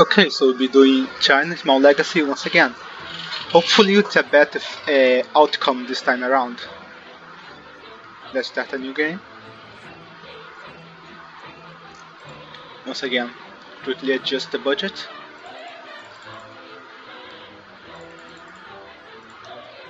Okay, so we'll be doing China Mao's Legacy once again. Hopefully it's a better uh, outcome this time around. Let's start a new game. Once again, quickly adjust the budget.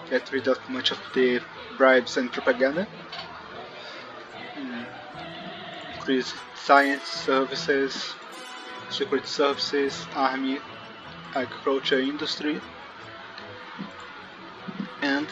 Get rid of much of the bribes and propaganda. Hmm. Increase science services, secret services, army, agriculture industry, and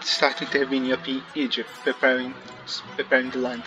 start intervening up in Egypt, preparing preparing the land.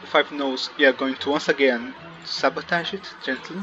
The five knows we are going to once again sabotage it gently.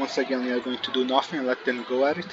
Once again we are going to do nothing let them go at it.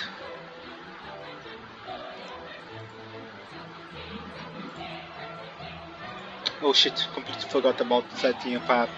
Oh shit, completely forgot about setting up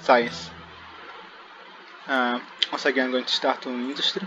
science. Uh, once again I'm going to start on industry.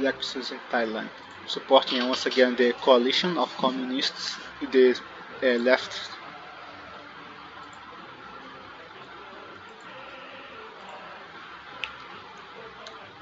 Elections in Thailand, supporting once again the coalition of communists in the uh, left.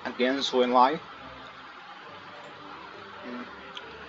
Again, Zhou Enlai.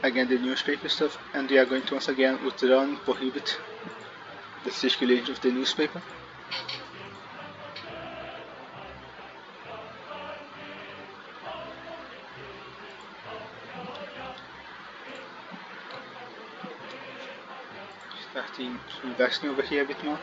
Again, the newspaper stuff, and they are going to once again withdraw and prohibit the circulation of the newspaper. Starting investing over here a bit more.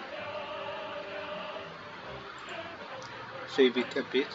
Save it a bit.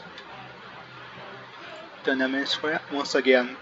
Tiananmen Square, once again,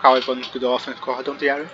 Caliban could often cordon the area.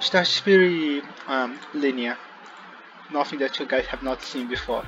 Starts very um, linear, nothing that you guys have not seen before.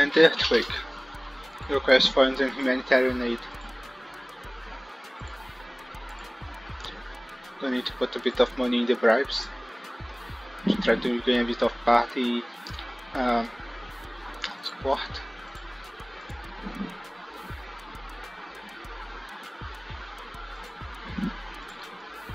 And earthquake request funds and humanitarian aid. I need to put a bit of money in the bribes to try to gain a bit of party um, support.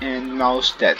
and it's dead.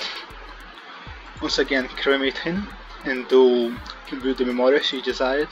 Once again, cremate him and do build the memorial she desired.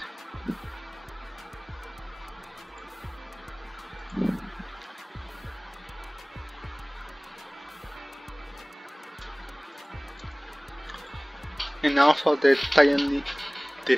For the Thailand,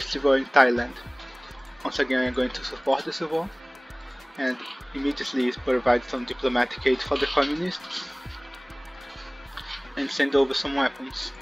civil in Thailand. Once again, I'm going to support the civil and immediately provide some diplomatic aid for the communists and send over some weapons.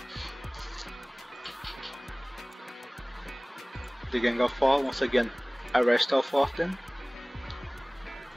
The Gang of Four once again arrest all four of them.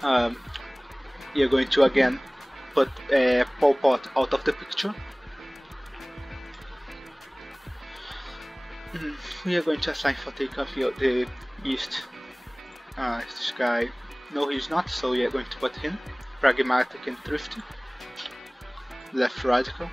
Um, you're going to again put uh, Pol Pot out of the picture. We are going to assign off the east. Uh, this guy, no he's not, so we are going to put him. Pragmatic and thrifty. Left radical.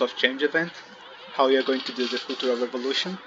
Of Change event, how we are going to do the Cultural Revolution.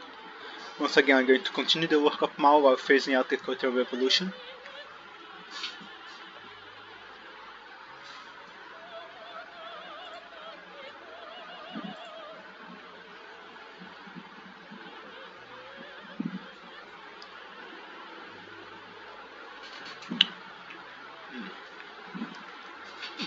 Once again, I'm going to continue the work of Mao while phasing out the Cultural Revolution.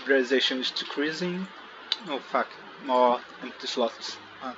Realization is decreasing. Oh fuck, more empty slots. Uh,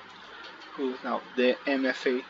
who now? The MFA.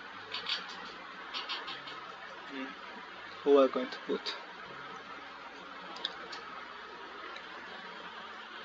Who are going to put?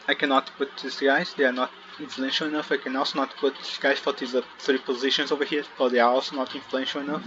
I cannot put these guys, they are not influential enough. I can also not put these guys for these uh, three positions over here because they are also not influential enough.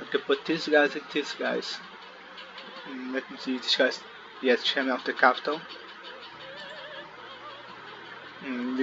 I can put these guys and these guys. Mm, let me see, these guys Yes, chairman of the capital.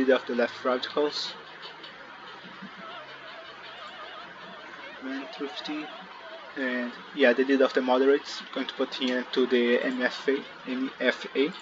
Leader of the left radicals. Man thrifty. And yeah, the leader of the moderates. Going to put here to the MFA. MFA.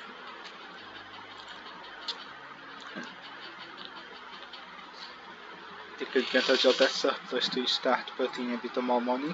Take advantage of that surplus to start putting a bit more money.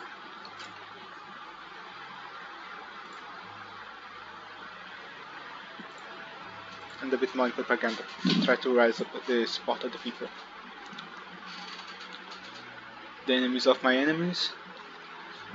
And a bit more in propaganda to try to rise up the support of the people. The enemies of my enemies,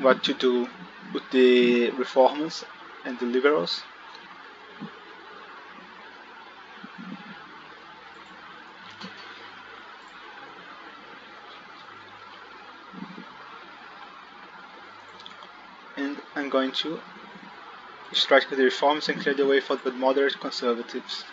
what to do with the reformers and the liberals. And I'm going to strike with the reforms and clear the way for the moderate conservatives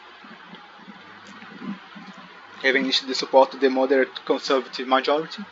having the support of the moderate conservative majority,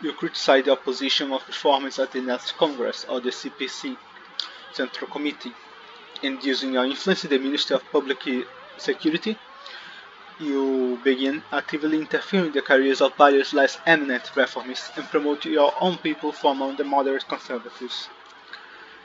you criticize the opposition of reformers at the next Congress or the CPC Central Committee, and using your influence in the Ministry of Public Security, you begin actively interfering in the careers of various less eminent reformists and promote your own people from among the moderate conservatives.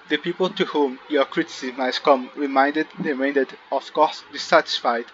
The people to whom your criticism has come reminded remained, of course, dissatisfied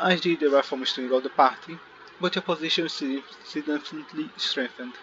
as did the reformist wing of the party, but opposition is significantly strengthened.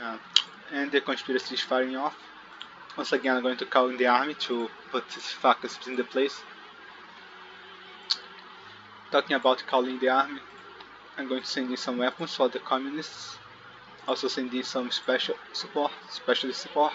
Uh, and the conspiracy is firing off. Once again, I'm going to call in the army to put these fuckers in the place. Talking about calling the army, I'm going to send in some weapons for the communists. Also sending some special support, specialist support.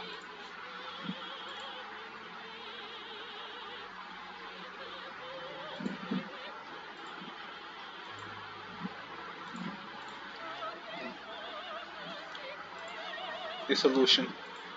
The solution.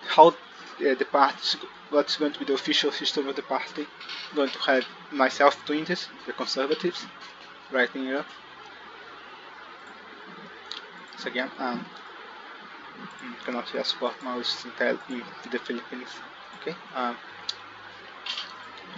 How uh, the party, what's going to be the official system of the party? Going to have myself doing this, the conservatives, writing it up. So again, um, cannot support Maoist intel in the Philippines. Okay, um,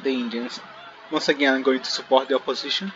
the Indians. Once again, I'm going to support the opposition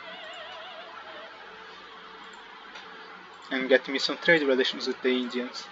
and get me some trade relations with the Indians.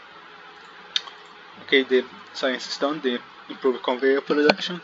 Okay, the science is done, the improved conveyor production.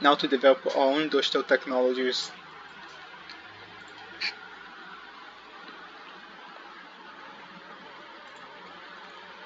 Now to develop our own industrial technologies.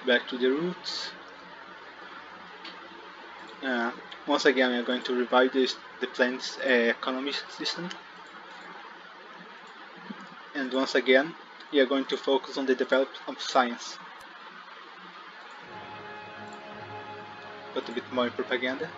Back to the roots. Uh, once again, we are going to revive this, the plant's uh, economy system. And once again, we are going to focus on the development of science. Put a bit more propaganda.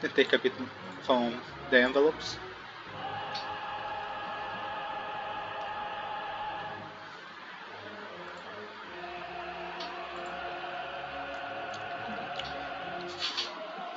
Then take a bit from the envelopes.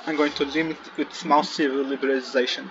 I'm going to limit with small civil liberalization.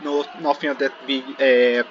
No, nothing of that big uh,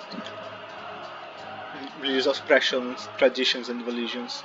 religious oppressions, traditions and religions.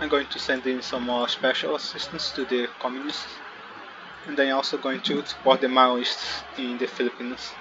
I'm going to send in some more special assistance to the communists and I'm also going to support the Maoists in the Philippines.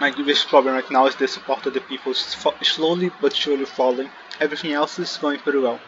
My biggest problem right now is the support of the people is slowly but surely falling. Everything else is going pretty well.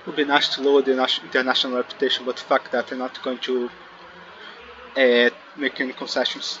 It would be nice to lower the international reputation, but the fact that they're not going to uh, make any concessions.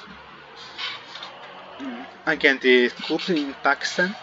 Again, the coup in Pakistan.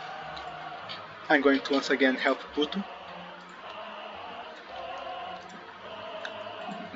I'm going to once again help Bhutto.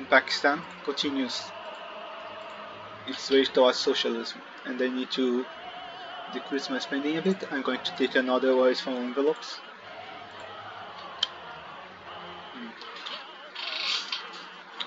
Pakistan continues its way towards socialism and I need to decrease my spending a bit. I'm going to take another voice from envelopes.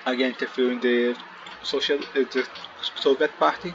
Again interfering the social uh, the Soviet party.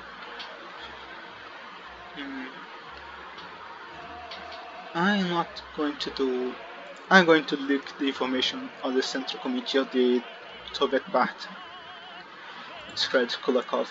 I'm not going to do I'm going to leak the information on the Central Committee of the Soviet Party. It's Fred Kulakov.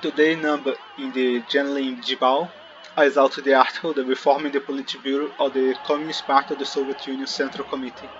Today number in the Renmin Ribao is out the article The Reform in the Politburo of the Communist Party of the Soviet Union Central Committee,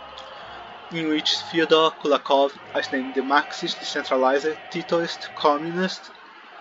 in which Fyodor Kulakov is named the Marxist decentralizer, Titoist, communist,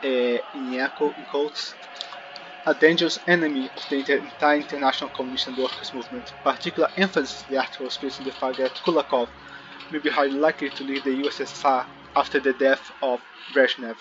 uh, in quotes, a dangerous enemy of the entire international communist and workers movement. Particular emphasis the article is placed on the fact that Kulakov may be highly likely to leave the USSR after the death of Brezhnev.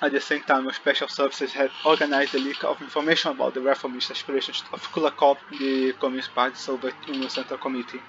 At the same time, special services had organized the leak of information about the reformist aspirations of Kulakov in the Communist Party Soviet Union Central Committee.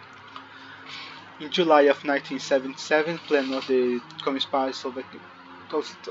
In July of 1977, Plenum of the Communist Party Soviet,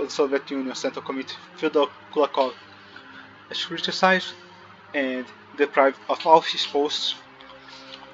Soviet Union Central Committee, Fyodor Kulakov was criticized and deprived of all his posts.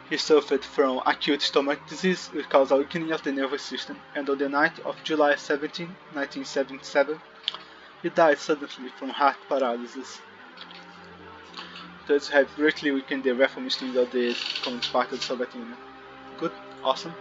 He suffered from acute stomach disease, which caused a weakening of the nervous system, and on the night of July 17, 1977, he died suddenly from heart paralysis. Thus have greatly weakened the reformist wing of the Communist Party of the Soviet Union. Good, awesome.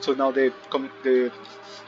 So now the, the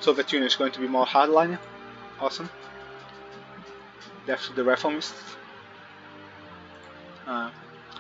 Soviet Union is going to be more hardliner. Awesome. Death to the reformists. Uh,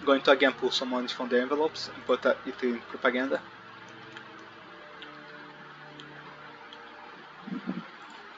going to again pull some money from the envelopes and put it in propaganda.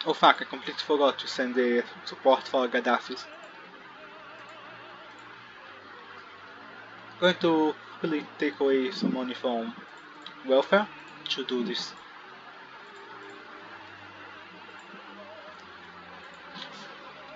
Oh fuck, I completely forgot to send the support for Gaddafi's. Going to really take away some money from welfare to do this.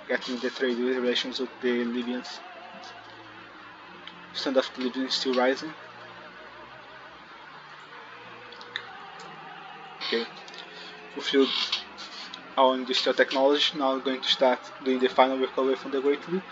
Getting the trade relations with the Libyans. Stand of the Libyans still rising. Okay. Fulfilled our industrial technology. Now going to start doing the final recovery from the Great Leap.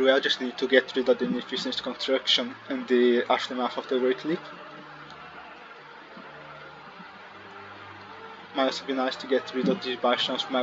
Well, just need to get rid of the inefficient construction and the aftermath of the Great Leap. Might also be nice to get rid of the bastions from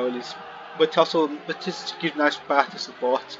but also, but just give nice party support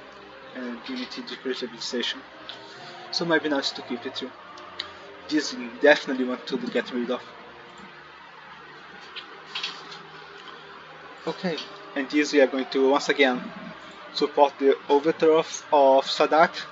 and unity decrease so might be nice to keep it too. This definitely want to get rid of. Okay, and this we are going to once again support the overthrow of Sadat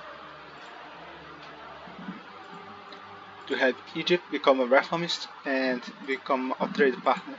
to have Egypt become a reformist and become a trade partner.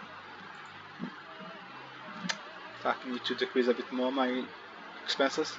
I need to decrease a bit more my expenses.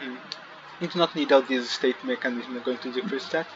Mm. You do not need all this state mechanism, I'm going to decrease that.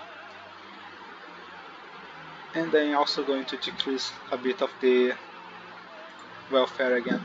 And I'm also going to decrease a bit of the welfare again.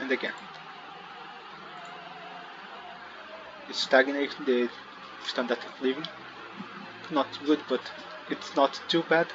And again. It's stagnating the standard of living. Not good, but it's not too bad.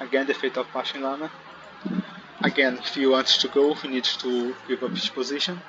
Again, the fate of Panchen Lama. Again, if he wants to go, he needs to give up his position.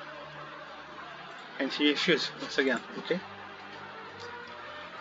And he refused once again, okay?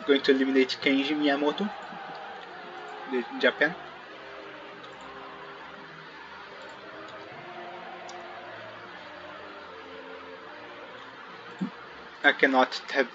going to eliminate Kenji Miyamoto de Japan. I cannot have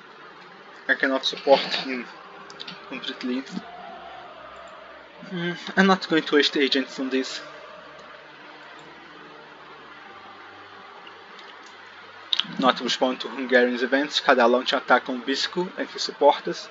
I cannot support him completely. Mm, I'm not going to waste agents on this. Not respond to Hungarian events, cada launch attack on Bisco and his supporters.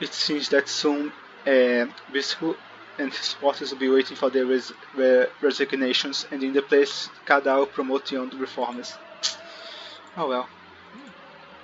It seems that soon uh, Biszku and his supporters will be waiting for their res resignations, and in the place, Kádár will promote young reformers. Oh well,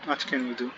what can we do?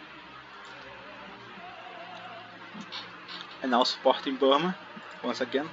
And now supporting Burma, once again,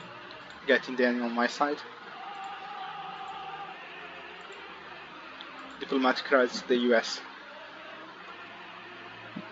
getting them on my side. Diplomatic crisis the US.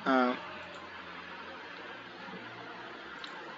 Uh,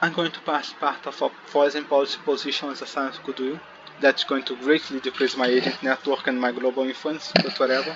I'm going to pass part of a foreign policy position as a science goodwill. That's going to greatly decrease my agent network and my global influence, but whatever.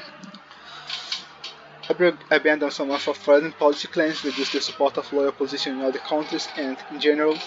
Abandon some of our foreign policy claims, reduce the support of loyal position in other countries, and, in general,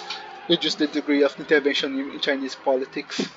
reduce the degree of intervention in Chinese politics.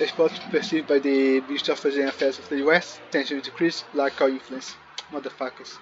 As perceived by the Ministry of Foreign Affairs of the US, tension decrease, like our influence. Motherfuckers.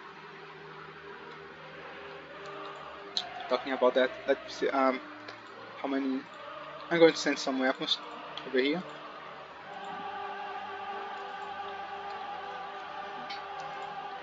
Talking about that. Let's see um, how many. I'm going to send some weapons over here.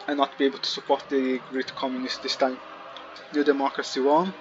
And not be able to support the Great Communists this time. New Democracy won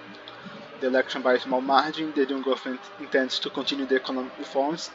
the election by a small margin. The new government intends to continue the economic reforms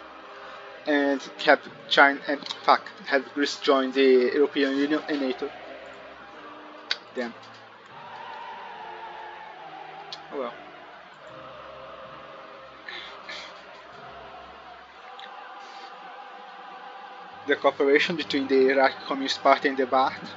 and have China and fuck have Greece join the European Union and NATO. Damn. Oh well. The cooperation between the Iraqi Communist Party and the Ba'ath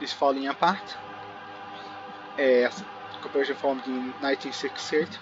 is falling apart. As cooperation formed in 1968.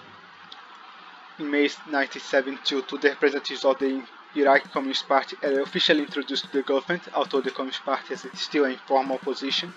In May 1972, two representatives of the Iraqi Communist Party are officially introduced to the government, although the Communist Party is still in formal position.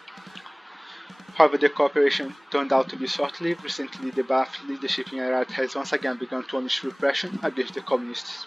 However, the cooperation turned out to be short-lived. Recently, the Ba'ath leadership in Iraq has once again begun to unleash repression against the communists.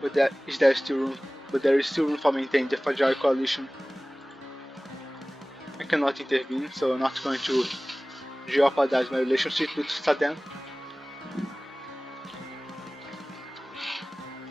But there is there still room but there is still room for maintaining the fragile coalition. I cannot intervene, so I'm not going to jeopardize my relationship with Saddam.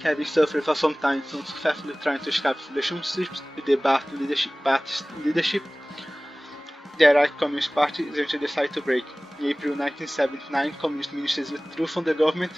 Having suffered for some time from successfully trying to establish relationships with the Ba'ath leadership, Ba'ath leadership the Iraqi Communist Party eventually decided to break. In April 1979, communist ministers withdrew from the government.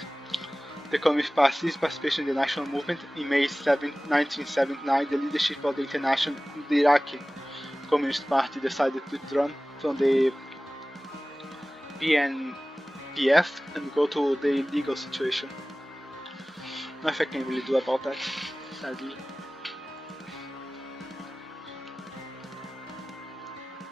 The Communist Party ceased participation in the national movement. In May 7, 1979, the leadership of the international the Iraqi Communist Party decided to withdraw from the BNPF and go to the legal situation. Nothing I can really do about that, sadly.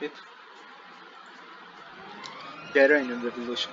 Bit. The Iranian Revolution.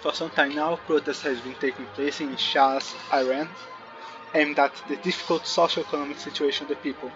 For some time now, protests have been taking place in Shah's Iran, aimed at the difficult socio-economic situation of the people.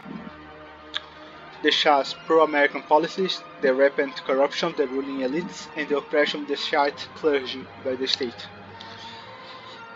The Shah's pro-American policies, the rampant corruption of the ruling elites, and the oppression of the Shiite clergy by the state.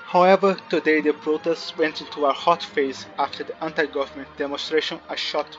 However, today the protests went into a hot phase after the anti-government demonstration was shot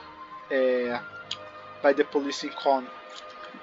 uh, by the police in Qom.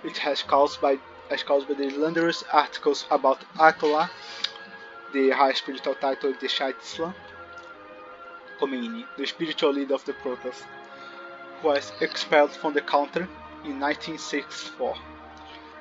It has caused by has caused by the slanderous articles about Ayatollah, the high spiritual title of the Shiite Islam, Khomeini, the spiritual leader of the protest, was expelled from the country in 1964.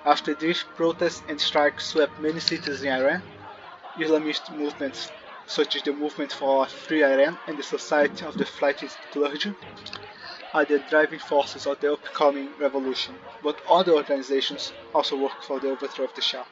After this, protests and strikes swept many cities in Iran, Islamist movements such as the Movement for Free Iran and the Society of the Flighted Clergy are the driving forces of the upcoming revolution, but other organizations also work for the overthrow of the Shah.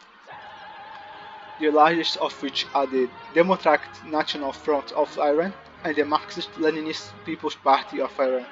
The largest of which are the Democratic National Front of Iran and the Marxist-Leninist People's Party of Iran.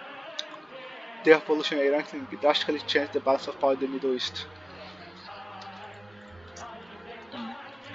The revolution in Iran can drastically change the balance of power in the Middle East.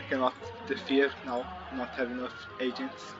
cannot defeat now, not have enough agents.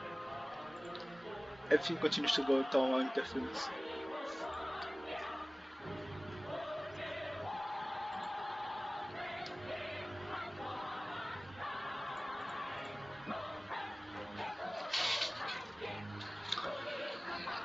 Everything continues to go into our interference.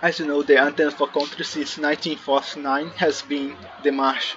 As you know, the anthem for country since 1949 has been the march,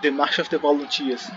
the march of the volunteers.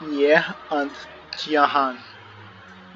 near and Tian Han.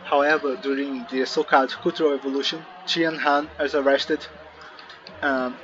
However, during the so-called Cultural Revolution, Tian Han was arrested um,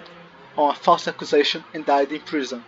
on a false accusation and died in prison.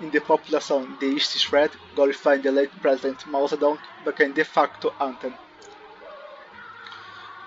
In the popular song The East is Red, glorifying the late President Mao Zedong, became de facto anthem.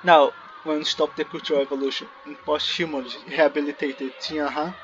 Now, when stopped the Cultural Revolution and posthumously rehabilitated Tian Han,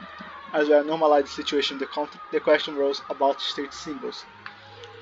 as well normalized the situation in the country, the question rose about state symbols.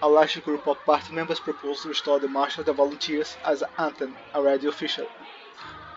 A large group of party members proposed to restore the March of the Volunteers as an anthem already official.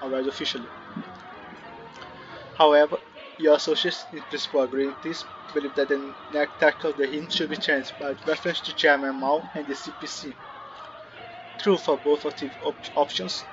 Already officially. However, your associates in principle agree with this, believe that the neck of the hymn should be changed by reference to Chairman Mao and the CPC. True for both of the op options,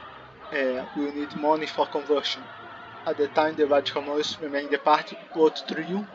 uh, we will need money for conversion. At the time, the radical Communists remained the party wrote through you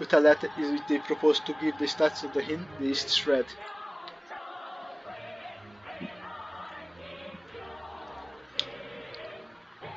letter which they propose to give the status of the hymn the East is Red.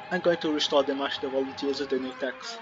I'm going to restore the March of the Volunteers with the new text.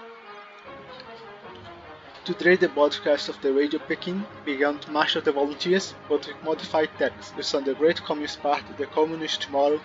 Today the broadcast of the Radio Peking began to March of the Volunteers, but with modified text, based on the Great Communist Party, the Communist Tomorrow,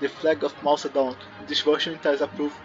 the flag of Mao Zedong. In this version it has approved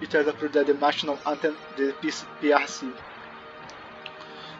it has approved that the national anthem, the PRC.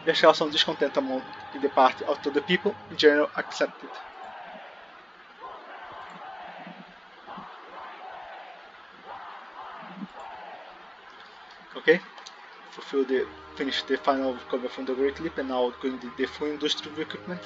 There shall some discontent among in the party, although the people in general accept it. Okay, fulfill the finish the final cover from the Great Leap and now going the, the full industrial equipment.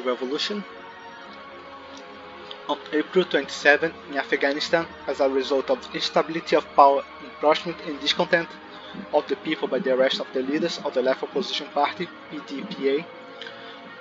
Revolution. On April 27, in Afghanistan, as a result of instability of power, encroachment and discontent of the people by the arrest of the leaders of the left opposition party, PDPA,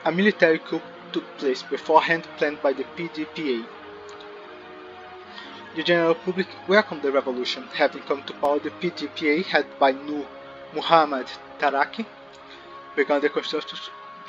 a military coup took place beforehand planned by the PDPA. The general public welcomed the revolution, having come to power the PDPA headed by Nur Muhammad Taraki began the construction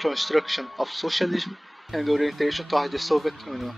construction of socialism and orientation toward the Soviet Union.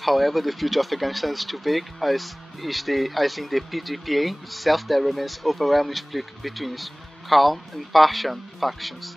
However, the future of Afghanistan is too vague, as, is the, as in the PDPA itself there remains overwhelming split between Khalq and Parcham factions,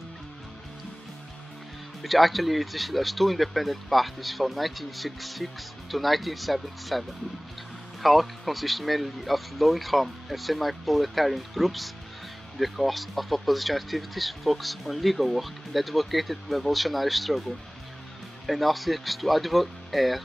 which actually existed as two independent parties from 1966 to 1977. Khalq consists mainly of low-income and semi-proletarian groups the course of opposition activities focused on legal work and advocated revolutionary struggle, and now seeks to advocate uh,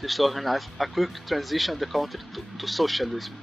to organize a quick transition of the country to, to socialism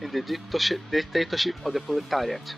in the dictatorship, dictatorship of the proletariat.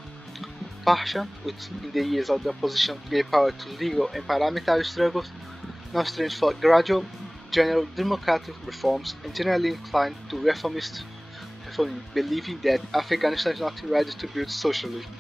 Parcham, which in the years of the opposition gave power to legal and paramilitary struggles, now stands for gradual, general democratic reforms and generally inclined to reformist believing that Afghanistan is not ready to build socialism.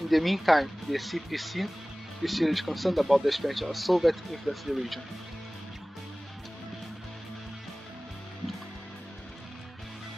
In the meantime, the CPC is still concerned about the expansion of Soviet influence in the region.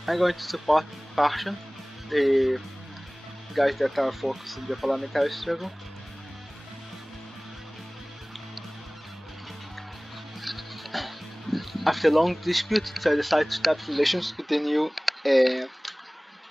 I'm going to support Parshan, the guys that are focused on the parliamentary struggle. After long dispute, they decided to start relations with the new uh,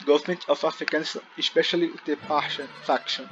government of Afghanistan, especially with the Pashtun faction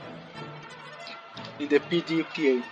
in the PDPA,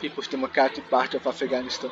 People's Democratic Party of Afghanistan.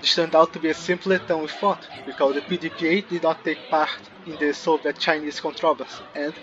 This turned out to be simpler than we thought, because the PDPA did not take part in the Soviet-Chinese controversy and,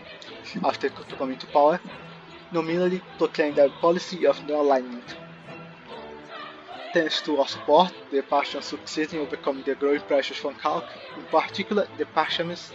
after coming to power, nominally proclaimed a policy of no alignment. Thanks to support, the Persians succeeded in overcoming the growing pressures from Khalq. In particular, the Persians,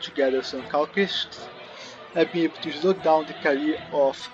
together with some Khalqists, have been able to slow down the career of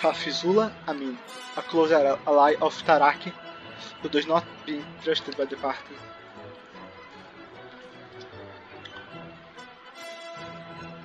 Hafizullah Amin, a close ally of Taraki, who does not being trusted by the party.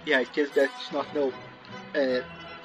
Yeah, in case that you not know, uh,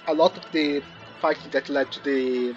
a lot of the fighting that led to the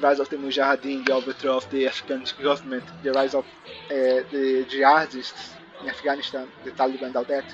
rise of the Mujahideen, the overthrow of the Afghan government, the rise of uh, the jihadists in Afghanistan, the Taliban, all that,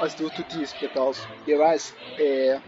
was due to this because the rise uh,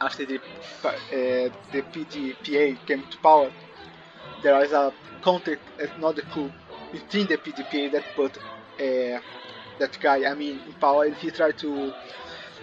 after the uh, the PDPA came to power, there was a conflict, another coup within the PDPA that put uh, that guy, Amin, in power, and he tried to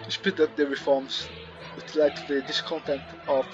speed up the reforms, which led to the discontent of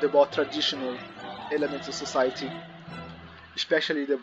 the more traditional elements of society, especially the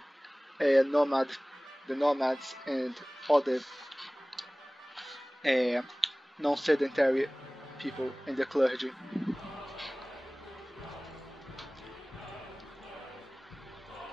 uh, nomad, the nomads and other uh, non-sedentary people in the clergy.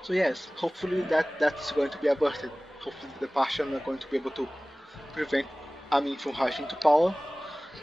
So yes, hopefully that that's going to be averted. Hopefully the Parcham are going to be able to prevent Amin from rising to power,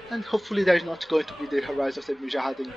and hopefully there's not going to be the rise of the Mujahideen.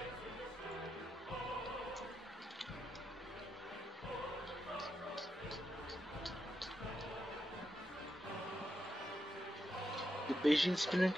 The Beijing Spring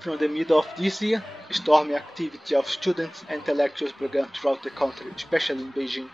from the middle of this year, stormy activity of students and intellectuals began throughout the country, especially in Beijing,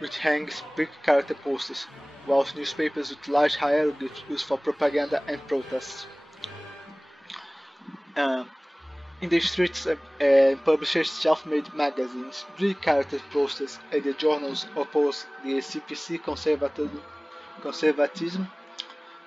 which hangs big character posters, whilst newspapers with large hieroglyphs used for propaganda and protests. Uh, in the streets, uh, uh, publishers self-made magazines, big character posters, and the journals oppose the CPC conservatism,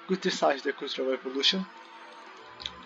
criticized the Cultural Revolution,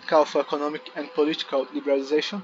call for economic and political liberalization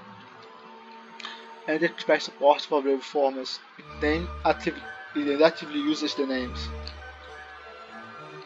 and express support for the reformers. It then active, it actively uses the names.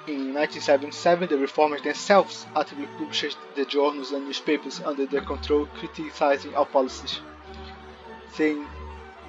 In 1977, the reformers themselves actively published the journals and newspapers under their control, criticizing our policies, saying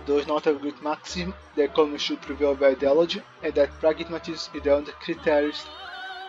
those not have good maxim, the economy should prevail by ideology, and that pragmatism is the only criteria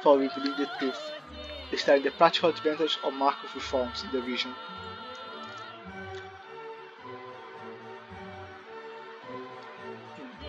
for revealing the truth study the practical advantage of Markov reforms in the region.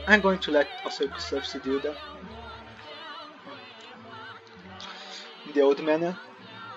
I'm going to let Osaka Surface do that. The old manner,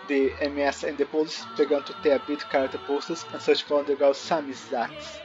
the MS and the police began to tear big character posters and search for underground samizdats.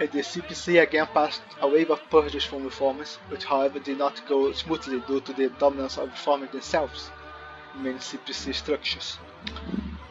And the CPC again passed a wave of purges from reformers, which however did not go smoothly due to the dominance of reformers themselves main CPC structures.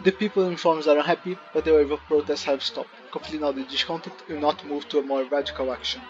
The people in farms are unhappy, but the wave of protests have stopped. Completely now the discontent will not move to a more radical action.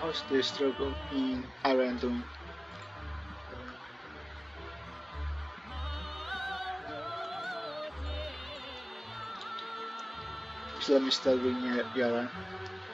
How's the struggle in Iran doing? Islam still being Iran.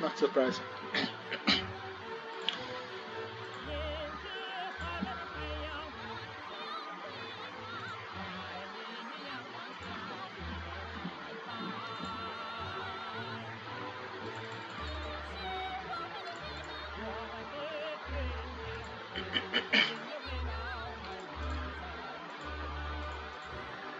Not surprising.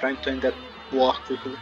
Trying to end that war quickly.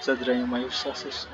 So draining my resources.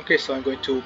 okay, so I'm going to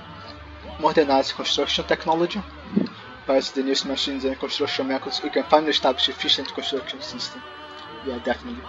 modernize construction technology. By the newest machines and construction methods, we can finally establish efficient construction system. Yeah, definitely.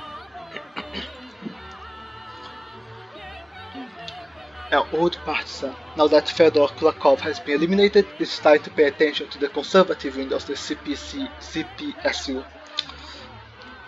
An old partisan. Now that Fedor Kulakov has been eliminated, it's time to pay attention to the conservative wing of the CPC CPSU.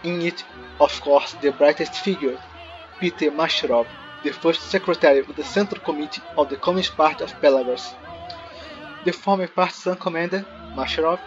In it, of course, the brightest figure, Peter Masharov, the first secretary of the Central Committee of the Communist Party of Belarus. The former partisan commander, Masharov,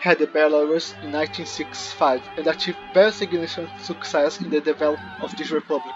had the Belarus in 1965 and achieved very significant success in the development of this republic.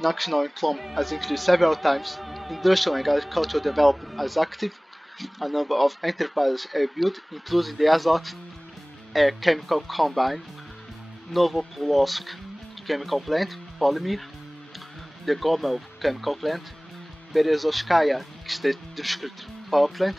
National employment has increased several times, industrial and agricultural development as active, a number of enterprises are built, including the Azot Air Chemical Combine, Novopolotsk Chemical Plant, Polymer, the Gomel Chemical Plant, Berezovskaya State District Power Plant.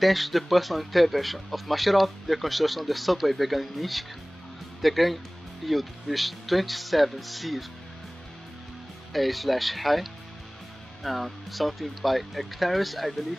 Thanks to the personal intervention of Masharov, the construction of the subway began in Minsk. The grain yield reached 27 C a slash high, uh, something by hectares, I believe.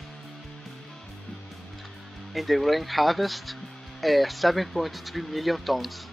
In the grain harvest, uh, 7.3 million tons.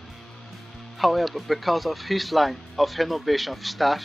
However, because of his line of renovation of staff,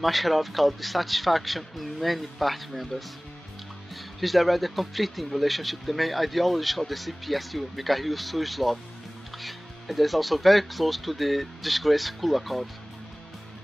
Masharov caused dissatisfaction in many party members. He's directly conflicting relationship the main ideology of the CPSU, Mikhail Suslov, and is also very close to the disgraced Kulakov.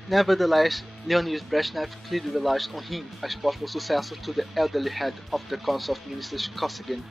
Nevertheless, Leonid Brezhnev clearly relies on him as possible successor to the elderly head of the Council of Ministers Kosygin.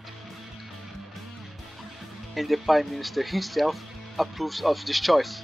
And the Prime Minister himself approves of this choice.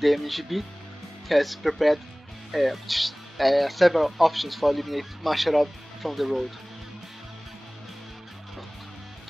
The MGB has prepared uh, uh, several options for eliminating Masharov from the road.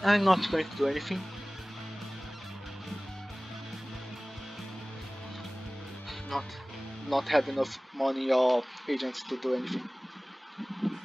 I'm not going to do anything. Not not have enough money or agents to do anything.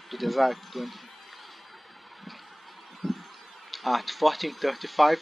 To desire to do anything. At 1435,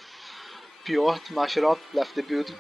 Pyotr Masharov left the building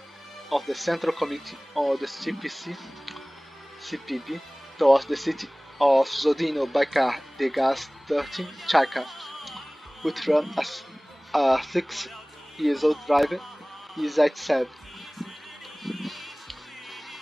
of the Central Committee of the CPC CPB towards the city of Zhodino Baikar the GAZ 13 Chaika, which ran as a 6 years old driver is at 7.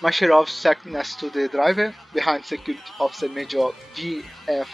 Masharov sat next to the driver, behind Security Officer Major V.F.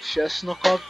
Chesnokov.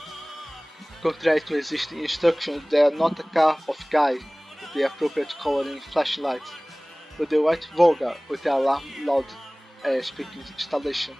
Contrary to existing instructions, they are not a car of guy with the appropriate coloring flashlights, but the white Volga with the alarm loud uh, speaking installation,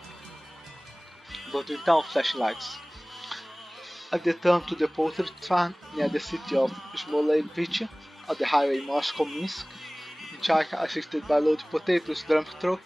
but without flashlights. At the turn to the poultry farm near the city of Smolevich, at the highway Moscow-Minsk, Chaika assisted by loaded potatoes dump truck,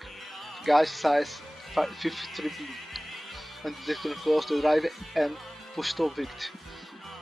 guys size 53B, and they closed the driver and it.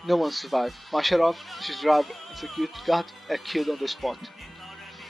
No one survived. Masharov, his driver, and security guard are killed on the spot.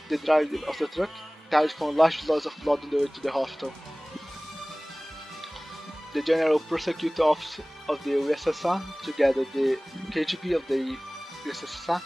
The driver of the truck died from large loss of blood on the way to the hospital. The General Prosecutor Office of the USSR, together the KGB of the USSR,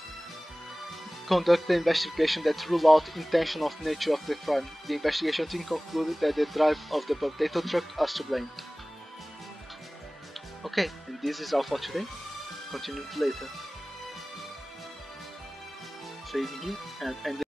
conduct the investigation that ruled out intentional nature of the crime. The investigation team concluded that the driver of the potato truck was to blame. Okay, and this is all for today. Continue later. Saving here and end